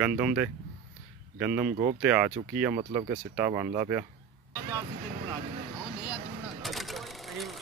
ਗੰਦਮ ਦੇ, ਗੰਦਮ ਗੋਭ ਤੇ ਆ ਚੁੱਕੀ ਆ, ਮਤਲਬ ਕਿ ਸਿੱਟਾ ਬਣਦਾ ਪਿਆ।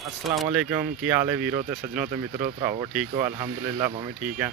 ਅਸਲਾਮ ਵਾਲੇਕਮ ਕੀ ਹਾਲ ਹੈ ਵੀਰੋ ਤੇ ਸੱਜਣੋ ਤੇ ਮਿੱਤਰੋ, ਭਰਾਵੋ, ਠੀਕ ਹੋ? ਅਲਹਮਦੁਲਿਲਾ, ਮੈਂ ਵੀ ਠੀਕ ਆ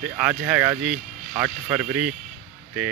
ਤੇ ਅੱਜ ਹੈਗਾ ਜੀ 8 ਫਰਵਰੀ ਤੇ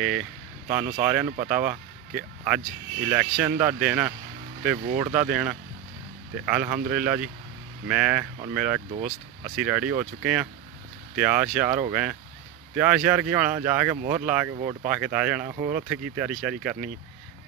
ਤੁਹਾਨੂੰ ਸਾਰਿਆਂ ਨੂੰ ਪਤਾ ਵਾ ਕਿ ਅੱਜ ਇਲੈਕਸ਼ਨ ਦਾ ਦਿਨ ਆ ਤੇ ਵੋਟ ਦਾ ਦਿਨ ਆ। ਤੇ ਅਲਹਮਦੁਲਿਲਾ ਜੀ, ਮੈਂ ਔਰ ਮੇਰਾ ਇੱਕ ਦੋਸਤ, ਅਸੀਂ ਰੈਡੀ ਹੋ ਚੁੱਕੇ ਆ ਤਿਆਰ ਸ਼ਿਆਰ ਹੋ ਗਏ ਆ ਤਿਆਰ ਸ਼ਿਆਰ ਕੀ ਹੋਣਾ, ਜਾ ਕੇ ਮੋਹਰ ਲਾ ਕੇ ਵੋਟ ਪਾ ਕੇ ਤਾਂ ਜਾਣਾ, ਹੋਰ ਉੱਥੇ ਕੀ ਤਿਆਰੀ ਸ਼ਿਆਰੀ ਕਰਨੀ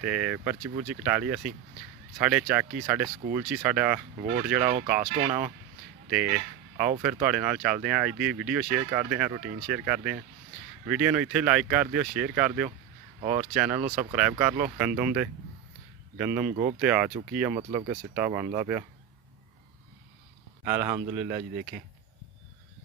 ਤੇ ਪਰਚੀ ਪੁਰਚੀ ਕਟਾ ਲਈ ਅਸੀਂ। ਸਾਡੇ ਚਾਕੀ, ਸਾਡੇ ਸਕੂਲ 'ਚ ਹੀ ਸਾਡਾ ਵੋਟ ਜਿਹੜਾ ਉਹ ਕਾਸਟ ਹੋਣਾ ਵਾ। ਤੇ ਆਓ ਫਿਰ ਤੁਹਾਡੇ ਨਾਲ ਚੱਲਦੇ ਹਾਂ, ਅੱਜ ਦੀ ਵੀਡੀਓ ਸ਼ੇਅਰ ਕਰਦੇ ਹਾਂ ਰੂਟੀਨ ਸ਼ੇਅਰ ਕਰਦੇ ਹਾਂ। ਵੀਡੀਓ ਨੂੰ ਇੱਥੇ ਲਾਈਕ ਕਰ ਦਿਓ ਸ਼ੇਅਰ ਕਰ ਦਿਓ। ਔਰ ਚੈਨਲ ਨੂੰ ਸਬਸਕ੍ਰਾਈਬ ਕਰ ਲਓ, ਗੰਦਮ ਦੇ। ਗੰਦਮ ਗੋਭ ਤੇ ਆ ਚੁੱਕੀ ਆ, ਮਤਲਬ ਕਿ ਸਿੱਟਾ ਬਣਦਾ ਪਿਆ। ਅਲਹਮਦੁਲਿਲਾ ਜੀ, ਦੇਖੇ।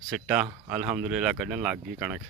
ਸਿੱਟਾ ਅਲਹਮਦੁਲਿਲਾ ਕੱਢਣ ਲੱਗ ਗਈ ਕਣਕ।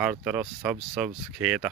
ਹਰ ਤਰਫ ਸਭ ਸਭ ਖੇਤ ਆ।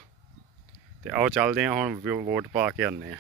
ਤੇ ਆਓ ਚੱਲਦੇ ਹਾਂ, ਹੁਣ ਵੋਟ ਪਾ ਕੇ ਆਉਂਦੇ ਹਾਂ।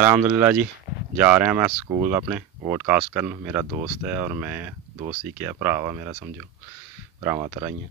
ਅਲਹਮਦੁਲਿਲਾ ਜੀ, ਜਾ ਰਿਹਾ ਮੈਂ ਸਕੂਲ ਆਪਣੇ ਵੋਟ ਕਰਨ। ਮੇਰਾ ਦੋਸਤ ਹੈ ਔਰ ਮੈਂ ਦੋਸਤ ਹੀ ਕਿਹਾ ਭਰਾ ਵਾ ਮੇਰਾ, ਸਮਝੋ। ਭਰਾਵਾਂ ਤਰ੍ਹਾਂ ਹੀ ਹੈ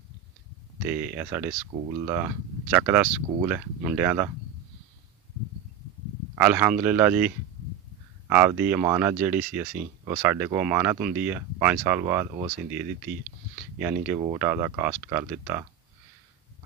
ਤੇ ਇਹ ਸਾਡੇ ਸਕੂਲ ਦਾ, ਚੱਕ ਦਾ ਸਕੂਲ ਹੈ ਮੁੰਡਿਆਂ ਦਾ। ਅਲਹਮਦੁਲਿਲਾ ਜੀ ਆਪਦੀ ਅਮਾਨਤ ਜਿਹੜੀ ਸੀ ਅਸੀਂ, ਉਹ ਸਾਡੇ ਕੋਲ ਅਮਾਨਤ ਹੁੰਦੀ ਹੈ 5 ਸਾਲ ਬਾਅਦ ਉਹ ਅਸੀਂ ਦੇ ਦਿੱਤੀ ਯਾਨੀ ਕਿ ਵੋਟ ਆਪਦਾ ਕਾਸਟ ਕਰ ਦਿੱਤਾ।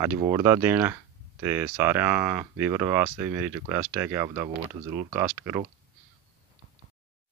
ਅੱਜ ਵੋਟ ਦਾ ਦਿਨ ਹੈ ਤੇ ਸਾਰਿਆਂ ਵੀਵਰ ਵਾਸਤੇ ਵੀ ਮੇਰੀ ਰਿਕੁਐਸਟ ਹੈ ਕਿ ਆਪਦਾ ਵੋਟ ਜ਼ਰੂਰ ਕਾਸਟ ਕਰੋ।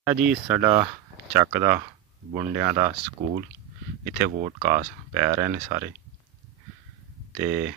ਇਹ ਜੀ ਸਾਡਾ ਚੱਕ ਦਾ, ਬੁੰਡਿਆਂ ਦਾ ਸਕੂਲ। ਇੱਥੇ ਵੋਟ ਕਾਸਟ ਪੈ ਰਹੇ ਨੇ ਸਾਰੇ। ਤੇ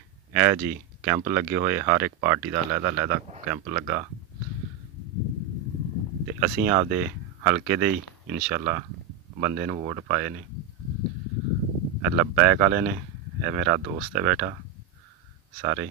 ਇਹ ਜੀ ਕੈਂਪ ਲੱਗੇ ਹੋਏ, ਹਰ ਇੱਕ ਪਾਰਟੀ ਦਾ ਲਹਿਦਾ ਲਹਿਦਾ ਕੈਂਪ ਲੱਗਾ। ਤੇ ਅਸੀਂ ਆਪਦੇ ਹਲਕੇ ਦੇ ਹੀ, ਇਨਸ਼ਾਅੱਲਾ ਬੰਦੇ ਨੂੰ ਵੋਟ ਪਾਏ ਨੇ। ਇਹ ਲੱਬੈਕ ਵਾਲੇ ਨੇ, ਇਹ ਮੇਰਾ ਦੋਸਤ ਹੈ ਬੈਠਾ, ਸਾਰੇ।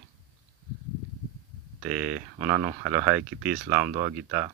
ਤੇ ਉਹਨਾਂ ਨੂੰ ਹੈਲੋ ਹਾਈ ਕੀਤੀ, ਇਸਲਾਮ ਦੁਆ ਕੀਤਾ।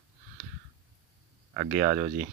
ਅੱਗੇ ਆ ਜਾਓ ਜੀ,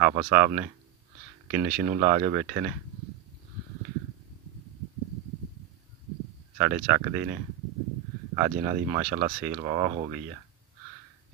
ਹਾਫਿਜ਼ ਸਾਹਿਬ ਨੇ ਕਿੰਨਸ਼ ਨੂੰ ਲਾ ਕੇ ਬੈਠੇ ਨੇ। ਸਾਡੇ ਚੱਕ ਦੇ ਨੇ, ਅੱਜ ਇਹਨਾਂ ਦੀ ਮਾਸ਼ਾਅੱਲਾ ਸੇਲ ਵਾਵਾ ਹੋ ਗਈ ਆ।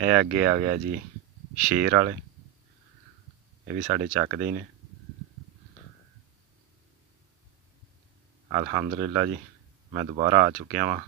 ਇਹ ਅੱਗੇ ਆ ਗਿਆ ਜੀ ਸ਼ੇਰ ਵਾਲੇ। ਇਹ ਵੀ ਸਾਡੇ ਚੱਕ ਦੇ ਨੇ। ਅਲਹਮਦੁਲਿਲਾ ਜੀ, ਮੈਂ ਦੁਬਾਰਾ ਆ ਚੁੱਕਿਆ ਵਾਂ।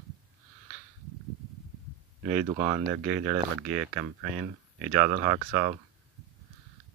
ਮੇਰੀ ਦੁਕਾਨ ਦੇ ਅੱਗੇ ਜਿਹੜੇ ਲੱਗੇ ਕੈਂਪੇਨ ਇਜਾਜ਼ਤ ਹਕ ਸਾਹਿਬ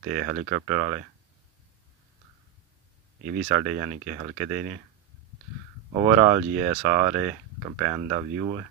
ਤੇ ਹੈਲੀਕਾਪਟਰ ਵਾਲੇ। ਇਹ ਵੀ ਸਾਡੇ ਯਾਨੀ ਕਿ ਹਲਕੇ ਦੇ ਨੇ। ਓਵਰਆਲ ਜੀ ਇਹ ਸਾਰੇ ਕੰਪੈਨ ਦਾ ਵਿਊ ਹੈ।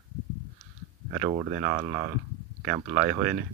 ਰੋਡ ਦੇ ਨਾਲ ਨਾਲ ਕੈਂਪ ਲਾਏ ਹੋਏ ਨੇ।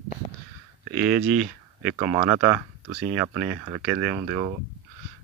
ਇਹ ਜੀ ਇੱਕ ਅਮਾਨਤ ਆ। ਤੁਸੀਂ ਆਪਣੇ ਹਲਕੇ ਦੇ ਹੁੰਦੇ ਹੋ,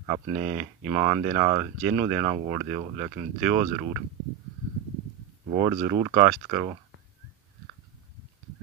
ਆਪਣੇ ਇਮਾਨ ਦੇ ਨਾਲ ਜਿਹਨੂੰ ਦੇਣਾ ਵੋਟ ਦਿਓ, ਲੇਕਿਨ ਦਿਓ ਜ਼ਰੂਰ। ਵੋਟ ਜ਼ਰੂਰ ਕਾਸ਼ਤ ਕਰੋ।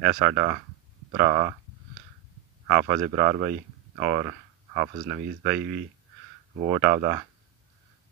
ਇਹ ਸਾਡਾ ਭਰਾ, ਹਾਫਜ਼ ਇਬਰਾਰ ਭਾਈ ਔਰ ਹਾਫਜ਼ ਨਵੀਜ਼ ਭਾਈ ਵੀ ਵੋਟ ਆਪਦਾ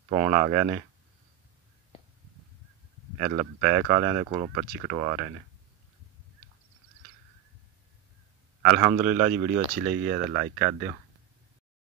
ਪਾਉਣ ਆ ਗਏ ਨੇ। ਇਹ ਲੱਬੈਕ ਵਾਲਿਆਂ ਦੇ ਕੋਲੋਂ ਪਰਚੀ ਕਟਵਾ ਰਹੇ ਨੇ। ਅਲਹਮਦੁਲਿਲਾ ਜੀ ਵੀਡੀਓ ਅੱਛੀ ਲੱਗੀ ਹੈ ਤਾਂ ਲਾਈਕ ਕਰ ਦਿਓ।